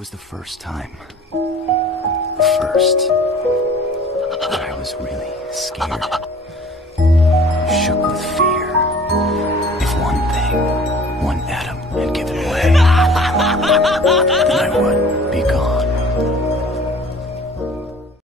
was the first time. First. I was really scared.